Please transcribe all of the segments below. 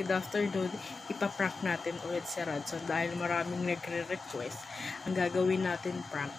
good afternoon. Ipaprank natin ulit si Radson dahil maraming nagre-request. Ang gagawin natin prank,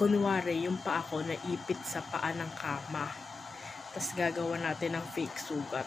kunwari yung paa ko na ipit sa paa ng kama. Tapos gagawa natin ng fake sugat.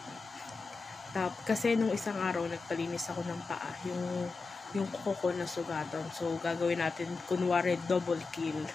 Tap, kasi nung isang araw nagpalinis ako ng paa, yung yung kuko ko na sugatan. So gagawin natin kunwari double kill.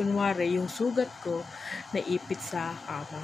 Kunwari yung sugat ko na ipit sa kama.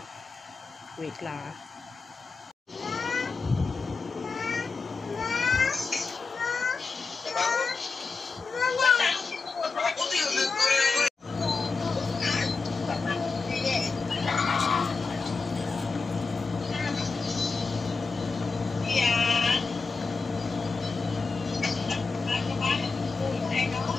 Wait lang ah.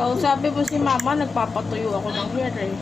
Kausapin mo si mama, nagpapatuyo ako ng hair eh.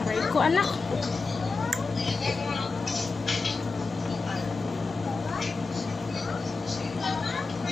Aray ko, anak.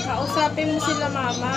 Kausapin mo sila mama.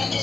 Thank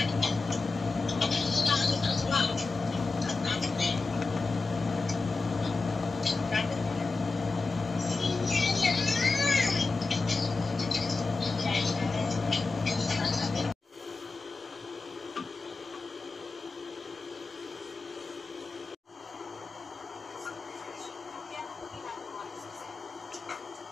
you.